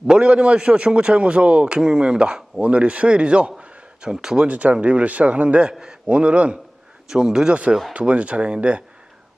멀리 가지 마십시오. 중고차연구소 김민명입니다. 오늘이 수요일이죠. 전 두 번째 차량 리뷰를 시작하는데 오늘은 좀 늦었어요. 두 번째 차량인데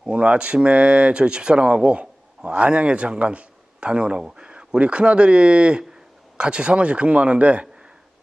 오늘 아침에 저희 집사람하고 안양에 잠깐 다녀오라고. 우리 큰아들이 같이 사무실 근무하는데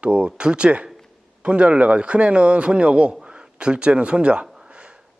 또 둘째 손자를 내가지고 큰애는 손녀고 둘째는 손자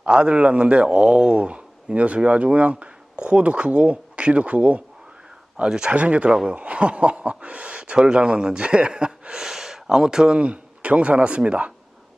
아들을 낳았는데 어우 이 녀석이 아주 그냥 코도 크고 귀도 크고 아주 잘생겼더라고요. 저를 닮았는지. 아무튼 경사 났습니다.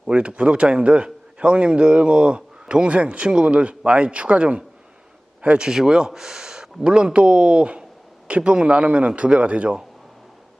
우리 또 구독자님들, 형님들, 뭐, 동생, 친구분들 많이 축하 좀 해 주시고요. 물론 또 기쁨을 나누면 두 배가 되죠.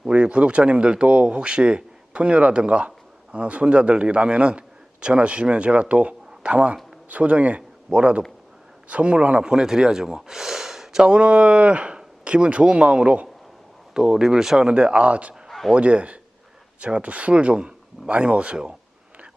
우리 구독자님들도 혹시 손녀라든가 어, 손자들이 나면은 전화 주시면 제가 또 다만 소정에 뭐라도 선물을 하나 보내드려야죠 뭐. 자 오늘 기분 좋은 마음으로 또 리뷰를 시작하는데 아 어제 제가 또 술을 좀 많이 먹었어요.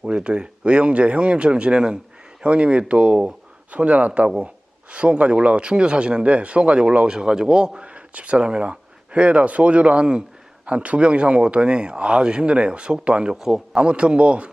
우리 또 의형제 형님처럼 지내는 형님이 또 손자 났다고 수원까지 올라가 충주 사시는데 수원까지 올라오셔가지고 집사람이랑 회에다 소주를 한 한 두 병 이상 먹었더니 아주 힘드네요. 속도 안 좋고 아무튼 뭐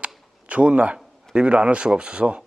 좋은 날 리뷰를 안 할 수가 없어서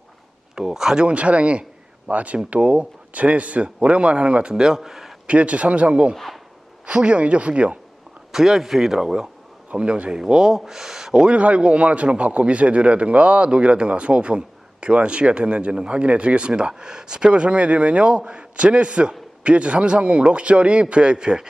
또 가져온 차량이 마침 또 제네시스 오랜만에 하는 것 같은데요. BH330 후기형이죠 후기형 VIP 팩이더라고요. 검정색이고 오일 갈고 5만 원처럼 받고 미세듀라든가 녹이라든가 소모품 교환 시기가 됐는지는 확인해 드리겠습니다. 스펙을 설명해 드리면요. 제네시스 BH330 럭셔리 VIP 팩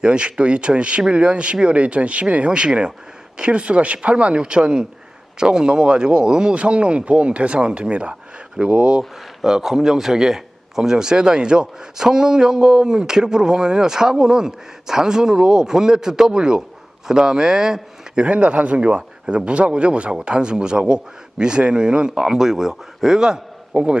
연식도 2011년 12월에 2012년 형식이네요. 키로수가 18만 6천 조금 넘어가지고 의무 성능 보험 대상은 됩니다. 그리고 어, 검정색의 검정 세단이죠. 성능 점검 기록부를 보면요. 사고는 단순으로 본네트 W, 그 다음에 휀다 단순 교환. 그래서 무사고죠, 무사고. 단순 무사고. 미세 누이는 안 보이고요. 외관 꼼꼼히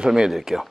설명해 드릴게요.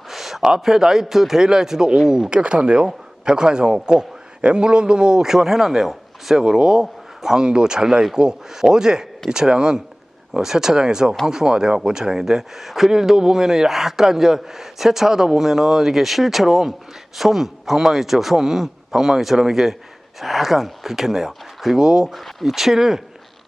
앞에 라이트, 데일라이트도 오 깨끗한데요. 백화 이상 없고 엠블럼도 뭐 교환해놨네요. 새거로 광도 잘 나 있고 어제 이 차량은 어, 세차장에서 황품화가 돼갖고 온 차량인데 그릴도 보면은 약간 이제 세차하다 보면은 이게 실처럼 솜 방망이 있죠. 솜 방망이처럼 이게 약간 긁혔네요. 그리고 이 칠,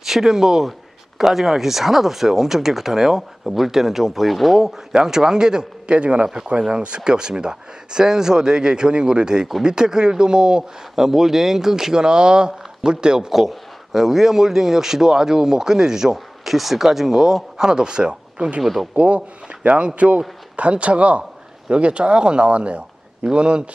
칠은 뭐 까지거나 기스 하나도 없어요. 엄청 깨끗하네요. 물때는 좀 보이고 양쪽 안개등 깨지거나 백화장 습기 없습니다. 센서 4개 견인구로 되어 있고 밑에 그릴도 뭐 어, 몰딩 끊기거나 물때 없고 어, 위에 몰딩 역시도 아주 뭐 끝내주죠 기스 까진 거 하나도 없어요. 끊긴 것도 없고 양쪽 단차가 여기에 조금 나왔네요. 이거는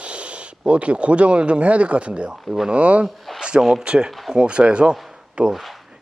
뭐 어떻게 고정을 좀 해야 될 것 같은데요. 이거는 지정 업체 공업사에서 또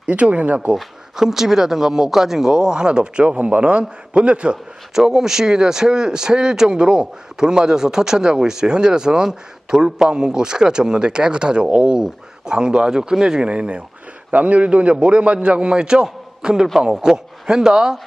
이쪽은 괜찮고 흠집이라든가 뭐 까진 거 하나도 없죠. 번반은 본네트 조금씩 이제 세일, 세일 정도로 돌 맞아서 터치한다고 있어요. 현재로서는 돌빵 문구 스크래치 없는데 깨끗하죠. 어우 광도 아주 끝내주긴 했네요. 앞유리도 이제 모래 맞은 자국만 있죠. 큰 돌빵 없고. 휀다.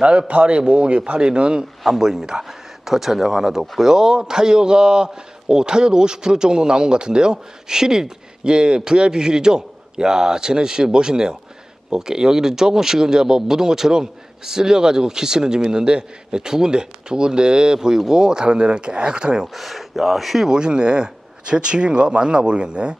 날파리 모으기 파리는 안 보입니다. 터치한 적 하나도 없고요. 타이어가 오 타이어도 50% 정도 남은 것 같은데요. 휠이 이게 VIP 휠이죠? 야 제네시스 멋있네요. 뭐 깨- 여기는 조금씩 이제 뭐 묻은 것처럼 쓸려 가지고 기스는 좀 있는데 두 군데 두 군데 보이고 다른 데는 깨끗하네요. 야 휠이 멋있네. 제치 휠인가? 맞나 모르겠네.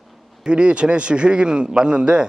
휠이 제네시스 휠이긴 맞는데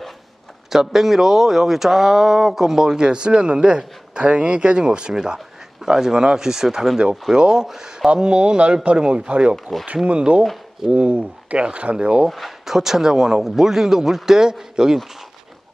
자, 백미러 여기 조금 뭐 이렇게 쓸렸는데 다행히 깨진 거 없습니다. 까지거나 기스 다른 데 없고요. 앞문 알파리 목이 팔이 없고 뒷문도 오 깨끗한데요. 터치한 자국 하나 없고 몰딩도 물 때 여기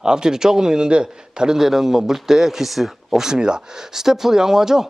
앞뒤로 조금 있는데 다른 데는 뭐 물 때 기스 없습니다. 스태프도 양호하죠?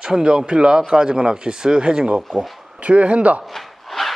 천정 필라 까지거나 기스 해진 거 없고 뒤에 핸다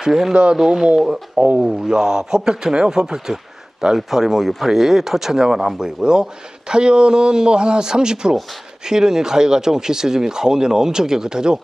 뒤에 핸다도 뭐 어우 야 퍼펙트네요 퍼펙트 날파리 뭐 유파리 터치한 장은 안 보이고요. 타이어는 뭐 한 30% 휠은 이 가해가 좀 기스 좀 가운데는 엄청 깨끗하죠?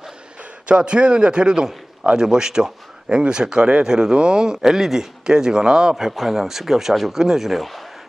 자 뒤에는 이제 대류등. 아주 멋있죠? 앵두 색깔의 대류등 LED 깨지거나 백화장 습기 없이 아주 끝내주네요.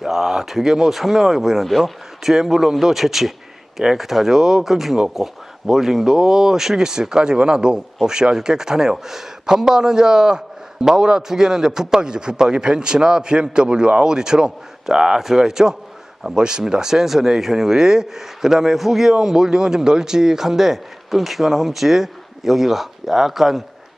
야 되게 뭐 선명하게 보이는데요? 뒤에 엠블럼도 재치. 깨끗하죠? 끊긴 거 없고. 몰딩도 실기스 까지거나 녹 없이 아주 깨끗하네요. 반반은 자 마우라 두 개는 이제 붙박이죠. 붙박이. 벤츠나 BMW 아우디처럼 쫙 들어가 있죠? 아, 멋있습니다. 센서 내 견인글이. 그 다음에 후기형 몰딩은 좀 널찍한데 끊기거나 흠집. 여기가 약간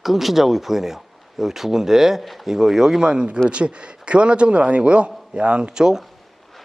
끊긴 자국이 보이네요. 여기 두 군데. 이거 여기만 그렇지. 교환할 정도는 아니고요. 양쪽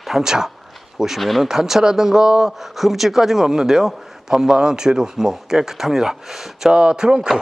단차. 보시면은 단차라든가 흠집 까진 건 없는데요. 반반은 뒤에도 뭐 깨끗합니다. 자 트렁크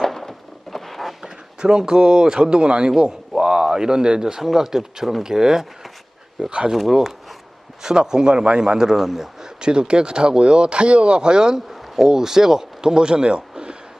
트렁크 전동은 아니고 와 이런데 이제 삼각대처럼 이렇게 가죽으로 수납 공간을 많이 만들어 놨네요. 뒤도 깨끗하고요. 타이어가 과연 오우 새거. 돈 버셨네요.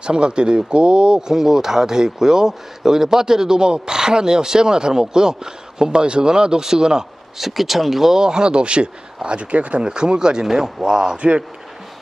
삼각대도 있고 공구 다 돼 있고요. 여기 이제 배터리도 뭐 파랗네요. 새거나 다름없고요. 곰팡이 쓰거나 녹 쓰거나 습기 찬 거 하나도 없이 아주 깨끗합니다. 그물까지 있네요. 와 뒤에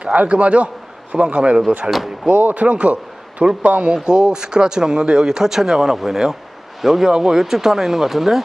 깔끔하죠? 후방 카메라도 잘 돼 있고 트렁크 돌빵 문콕 스크라치는 없는데 여기 터치 한자가 하나 보이네요. 여기하고 이쪽도 하나 있는 것 같은데?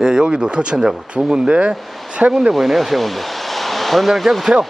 예, 여기도 터치 한자가. 두 군데 세 군데 보이네요 세 군데. 다른 데는 깨끗해요.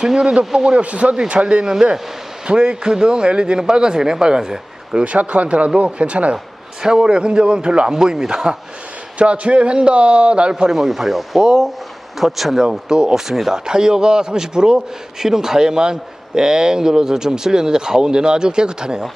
뒷유리도 뽀글이 없이 서딩 잘 돼 있는데 브레이크 등 LED는 빨간색이네요 빨간색. 그리고 샤크 안테나도 괜찮아요. 세월의 흔적은 별로 안 보입니다. 자 뒤에 휀다 날파리 먹이파리 없고 터치 한 자국도 없습니다. 타이어가 30% 휠은 가에만 뺑 들어서 좀 쓸렸는데 가운데는 아주 깨끗하네요.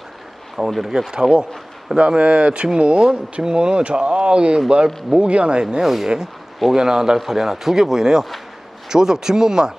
가운데는 깨끗하고 그 다음에 뒷문 뒷문은 저기 말 모기 하나 있네요 여기 모기 하나 날파리 하나 두 개 보이네요. 조석 뒷문만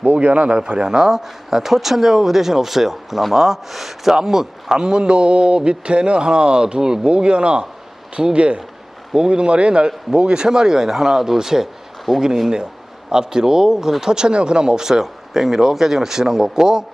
모기 하나 날파리 하나. 아, 터치 한 자국 그 대신 없어요 그나마. 그래서 앞문. 앞문도 밑에는 하나 둘 모기 하나 두개. 모기 두 마리 날 모기 세 마리가 있네. 하나 둘셋. 모기는 있네요. 앞뒤로. 근데 터치 한 자국 그나마 없어요 백미러 깨지거나 지난 거 없고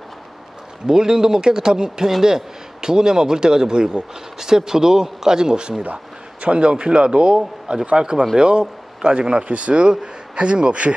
몰딩도 뭐 깨끗한 편인데 두 군데만 물때가 좀 보이고 스태프도 까진 거 없습니다. 천정 필라도 아주 깔끔한데요. 까지거나 기스 해진 거 없이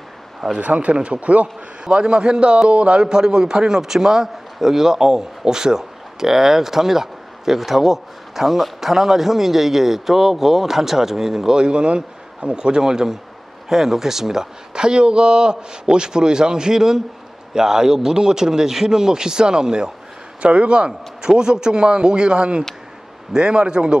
아주 상태는 좋고요. 마지막 휀다도 날파리 목이 파리는 없지만 여기가 어 없어요. 깨끗합니다. 깨끗하고 단한 가지 흠이 이제 이게 조금 단차가 좀 있는 거. 이거는 한번 고정을 좀 해 놓겠습니다. 타이어가 50% 이상 휠은 야 이거 묻은 것처럼 되지 휠은 뭐 기스 하나 없네요. 자 외관. 조석 쪽만 모기가 한네 마리 정도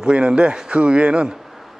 보이는데 그 위에는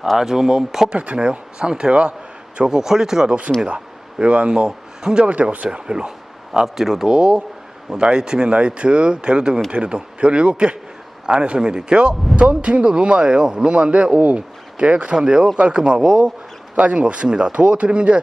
아주 뭐 퍼펙트네요. 상태가 좋고 퀄리티가 높습니다. 외관 뭐 흠잡을 데가 없어요 별로. 앞뒤로도 뭐 나이트면 나이트 데르둥은 데르둥 별 7개 안에 설명 드릴게요. 썬팅도 루마예요. 루마인데 오 깨끗한데요. 깔끔하고 까진 거 없습니다. 도어 트림 이제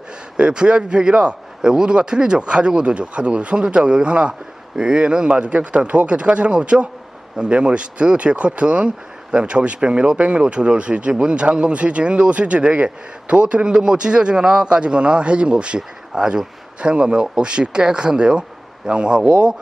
VIP 팩이라 우드가 틀리죠. 가죽 우드죠. 가죽 우드. 손들 자국 여기 하나 위에는 아주 깨끗한 도어 캐치 까칠한 거 없죠? 메모리 시트 뒤에 커튼 그 다음에 접이식 백미러 백미러 조절 스위치 문 잠금 스위치 윈도우 스위치 4개. 도어 트림도 뭐 찢어지거나 까지거나 해진 거 없이 아주 사용감 없이 깨끗한데요. 양호하고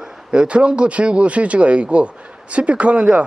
트렁크 주유구 스위치가 여기 있고 스피커는 이제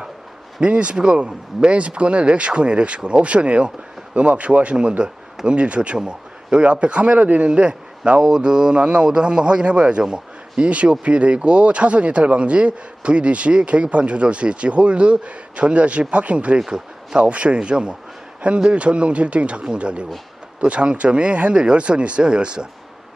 미니 스피커 메인 스피커는 렉시콘이에요 렉시콘. 옵션이에요. 음악 좋아하시는 분들 음질 좋죠 뭐. 여기 앞에 카메라도 있는데 나오든 안 나오든 한번 확인해 봐야죠 뭐. ECOP 돼 있고 차선 이탈 방지 VDC 계기판 조절 스위치 홀드 전자식 파킹 브레이크. 다 옵션이죠 뭐. 핸들 전동 틸팅 작동 잘 되고. 또 장점이 핸들 열선이 있어요 열선.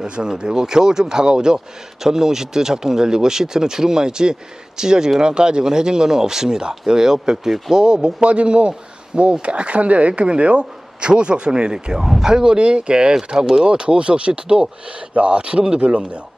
열선도 되고 겨울 좀 다가오죠. 전동 시트 작동 잘 되고 시트는 주름만 있지 찢어지거나 까지거나 해진 거는 없습니다. 여기 에어백도 있고 목바지는 뭐, 뭐 깨끗한데 A급인데요 조수석 설명해 드릴게요. 팔걸이 깨끗하고요. 조수석 시트도 야 주름도 별로 없네요.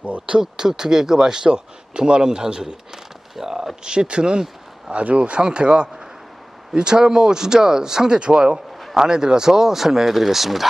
뭐 툭툭툭의 급 아시죠? 두말하면 잔소리. 야 시트는 아주 상태가 이 차는 뭐 진짜 상태 좋아요. 안에 들어가서 설명해 드리겠습니다.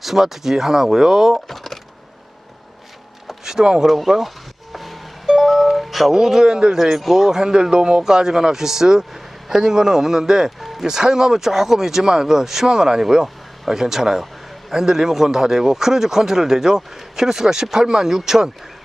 스마트키 하나고요. 시동 한번 걸어볼까요? 자 우드 핸들 돼 있고 핸들도 뭐 까지거나 기스 해진 거는 없는데 사용하면 조금 있지만 그 심한 건 아니고요. 아, 괜찮아요. 핸들 리모컨 다 되고 크루즈 컨트롤 되죠? 키로수가 18만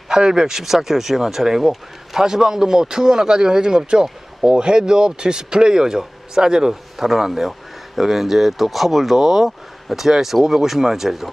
6,814km 주행한 차량이고 다시방도 뭐 트거나 까지거나 해진 거 없죠? 오, 헤드업 디스플레이어죠. 싸제로 달아놨네요. 여기 이제 또 커블도 DIS 550만원짜리도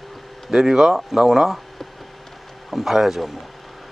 내비가 나오나? 한번 봐야죠 뭐.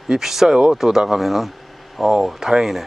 이 비싸요 또 나가면은. 어 다행이네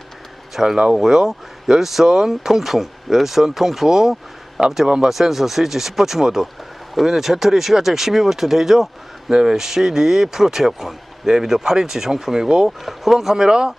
잘 나오고요. 열선 통풍 열선 통풍. 앞뒤 반바 센서 스위치 스포츠 모드. 여기는 제터리 시가잭 12V 되죠? 그다음에 CD 프로트 에어컨 내비도 8인치 정품이고 후방 카메라.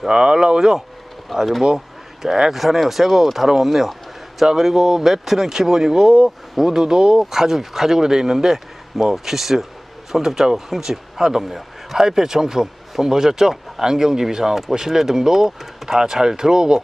잘 나오죠? 아주 뭐 깨끗하네요. 새거 다름없네요. 자 그리고 매트는 기본이고 우드도 가죽 가죽으로 되어 있는데 뭐 기스 손톱 자국 흠집 하나도 없네요. 하이패스 정품 돈 버셨죠? 안경집 이상 없고 실내 등도 다 잘 들어오고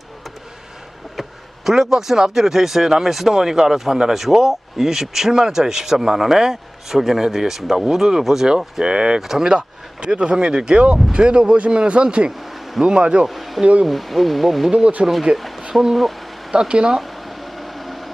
블랙박스는 앞뒤로 돼 있어요. 남의 쓰던 거니까 알아서 판단하시고 27만원짜리 13만원에 소개는 해드리겠습니다. 우드들 보세요. 깨끗합니다. 뒤에도 설명해 드릴게요. 뒤에도 보시면 썬팅, 루마죠. 근데 여기 뭐, 뭐 묻은 것처럼 이렇게 손으로 닦이나?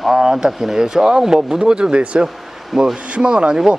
아, 안 닦이네. 조금 뭐 묻은 것처럼 돼 있어요. 뭐 심한 건 아니고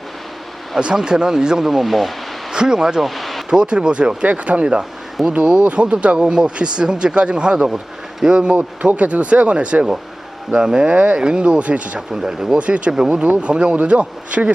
아, 상태는 이 정도면 뭐 훌륭하죠. 도어트리 보세요. 깨끗합니다. 우드 손톱 자국 뭐 키스 흠집까지는 하나도 없고 이거 뭐 도어 캐치도 새 거네 새 거. 그 다음에 윈도우 스위치 작품 잘 되고 스위치 옆에 우드 검정 우드죠?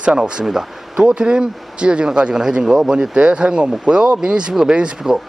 하나 없습니다. 도어 트림 찢어지거나 까지거나 해진 거 먼지 때 사용감 없고요. 미니 스피커 메인 스피커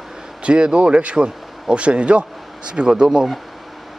뒤에도 렉시콘 옵션이죠? 스피커도 뭐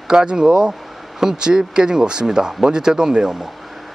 까진 거 흠집 깨진 거 없습니다. 먼지 때도 없네요. 뭐.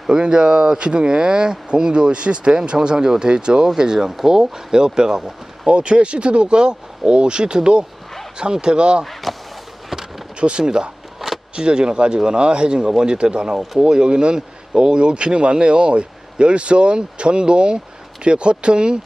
여기 이제 기둥에 공조 시스템 정상적으로 되어 있죠. 깨지지 않고 에어백하고. 어 뒤에 시트도 볼까요? 오 시트도 상태가 좋습니다. 찢어지거나 까지거나 해진 거 먼지 때도 하나 없고 여기는 오 여기 기능 많네요. 열선, 전동, 뒤에 커튼,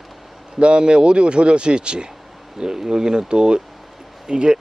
그 다음에 오디오 조절 스위치. 여- 여기는 또 이게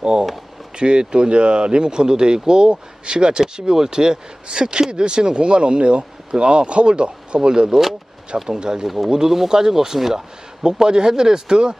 어 뒤에 또 이제 리모컨도 돼 있고 시가책 12V에 스키 넣을 수 있는 공간 없네요. 그리고 아 컵홀더 컵홀더도 작동 잘 되고 우드도 뭐 까진 거 없습니다. 목바지 헤드레스트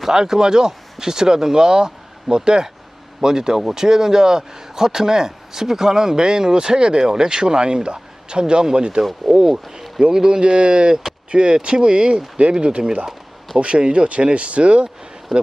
깔끔하죠? 피스라든가 뭐때 먼지 때 없고 뒤에는 이제 커튼에 스피커는 메인으로 3개 돼요. 렉시곤 아닙니다. 천정 먼지 때 없고 오 여기도 이제 뒤에 TV 내비도 됩니다. 옵션이죠. 제네시스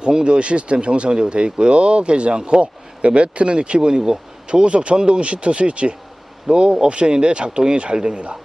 공조 시스템 정상적으로 되어 있고요. 깨지지 않고 매트는 이제 기본이고 조수석 전동 시트 스위치도 옵션인데 작동이 잘 됩니다.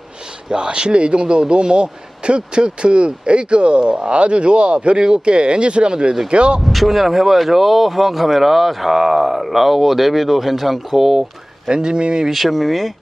야 실내 이 정도도 뭐 특특특. A급 아주 좋아. 별 7개 엔진 소리 한번 들려드릴게요. 시운전 한번 해봐야죠. 후방 카메라. 잘 나오고 내비도 괜찮고. 엔진 미미 미션 미미.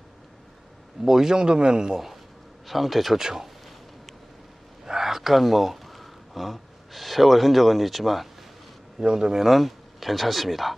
뭐 이 정도면 뭐 상태 좋죠. 약간 뭐 어? 세월 흔적은 있지만 이 정도면은 괜찮습니다.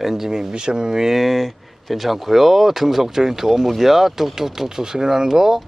엔진이 미션이 괜찮고요. 등속 조인트 오목이야 뚝뚝뚝뚝 소리 나는 거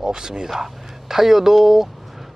없습니다. 타이어도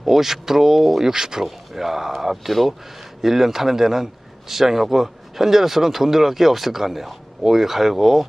50% 60%. 야 앞뒤로 1년 타는 데는 지장이 없고 현재로서는 돈 들어갈 게 없을 것 같네요. 오일 갈고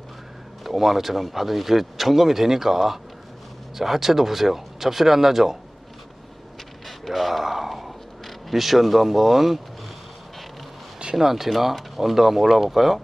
5만 원처럼 받으니 그 점검이 되니까 자 하체도 보세요. 잡소리 안 나죠? 야 미션도 한번 티나 안 티나 언더 한번 올라 볼까요?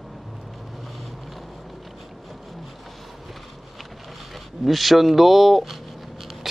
미션도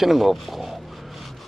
튀는 거 없고.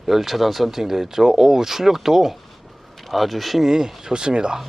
열차단 썬팅 되어 있죠. 오우 출력도 아주 힘이 좋습니다.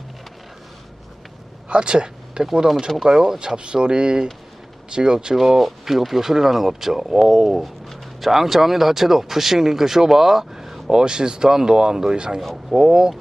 하체 데코도 한번 쳐볼까요? 잡소리 찌걱찌걱 삐걱삐걱 소리 나는 거 없죠. 오우 짱짱합니다 하체도. 푸싱 링크 쇼바. 어시스트함 노함도 이상이 없고.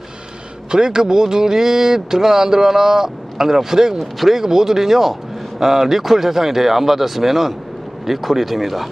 브레이크 모듈이 들어가나 안 들어가나? 안 들어가나 브레이크, 브레이크 모듈이요? 아, 리콜 대상이 돼요 안 받았으면은 리콜이 됩니다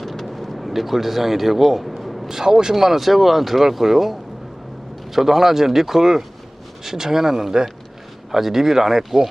리콜 대상이 되고 4, 50만 원 새거 한 들어갈 거요. 저도 하나 지금 리콜 신청해 놨는데 아직 리뷰를 안 했고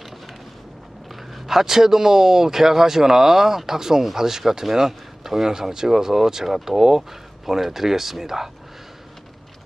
하체도 뭐 계약하시거나 탁송 받으실 것 같으면 동영상 찍어서 제가 또 보내드리겠습니다.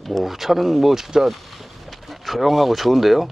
뭐 차는 뭐 진짜 조용하고 좋은데요?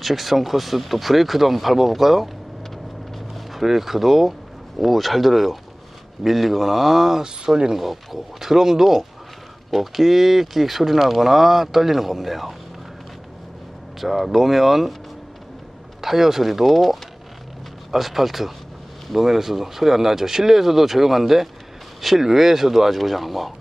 직선 코스 또 브레이크도 한번 밟아볼까요? 브레이크도 오 잘 들어요 밀리거나 쏠리는 거 없고. 드럼도 뭐 끽끽 소리 나거나 떨리는 거 없네요. 자 노면 타이어 소리도 아스팔트. 노면에서도 소리 안 나죠. 실내에서도 조용한데 실외에서도 아주 그냥 막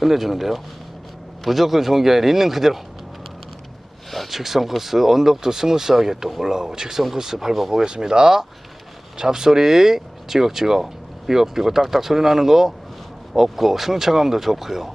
끝내주는데요. 무조건 좋은 게 아니라 있는 그대로. 자, 직선 코스 언덕도 스무스하게 또 올라오고 직선 코스 밟아 보겠습니다. 잡소리 찌걱찌걱 삐걱삐걱 딱딱 소리 나는 거 없고 승차감도 좋고요.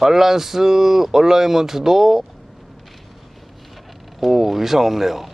밸런스 얼라이먼트도 오 이상 없네요.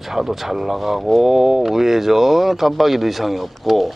차도 잘 나가고 우회전 깜빡이도 이상이 없고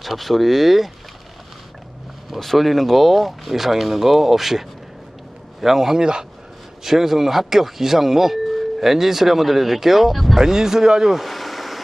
잡소리 뭐 쏠리는 거 이상 있는 거 없이 양호합니다. 주행성능 합격 이상무. 엔진 소리 한번 들려드릴게요. 엔진 소리 아주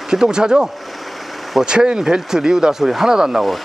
기똥차죠 뭐 체인 벨트 리우다 소리 하나도 안 나고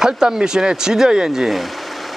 8단 미신의 GDI 엔진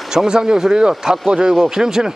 정상적 수리죠. 닦고 조이고 기름치는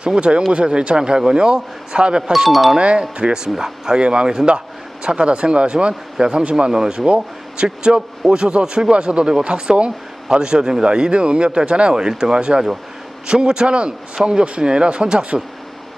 중고차 연구소에서 이 차량 가격은요 480만 원에 드리겠습니다. 가격이 마음에 든다. 착하다 생각하시면 그냥 30만 원 넣으시고 직접 오셔서 출고하셔도 되고 탁송 받으셔도 됩니다. 2등 의미 없다 했잖아요. 1등 하셔야죠. 중고차는 성적 순이 아니라 선착순.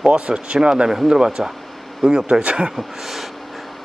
버스 지나간 다음에 흔들어봤자 의미 없다 했잖아요.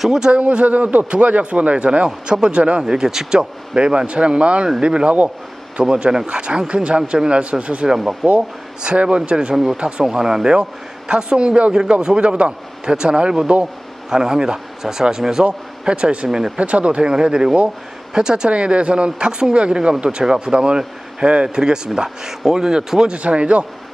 중고차 연구소에서는 또 두 가지 약속을 나했잖아요. 첫 번째는 이렇게 직접 매반 차량만 리뷰를 하고 두 번째는 가장 큰 장점이 날선 수수료 안 받고 세 번째는 전국 탁송 가능한데요. 탁송비와 기름값 소비자 부담 대차나 할부도 가능합니다. 자, 생각하시면서 폐차 있으면 폐차도 대행을 해드리고 폐차 차량에 대해서는 탁송비와 기름값은 또 제가 부담을 해드리겠습니다. 오늘도 이제 두 번째 차량이죠.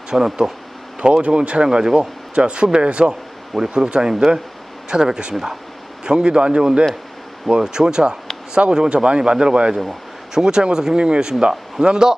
저는 또 더 좋은 차량 가지고 자 수배해서 우리 구독자님들 찾아뵙겠습니다. 경기도 안 좋은데 뭐 좋은 차 싸고 좋은 차 많이 만들어 봐야죠. 뭐. 중고차 연구소 김림이었습니다. 감사합니다.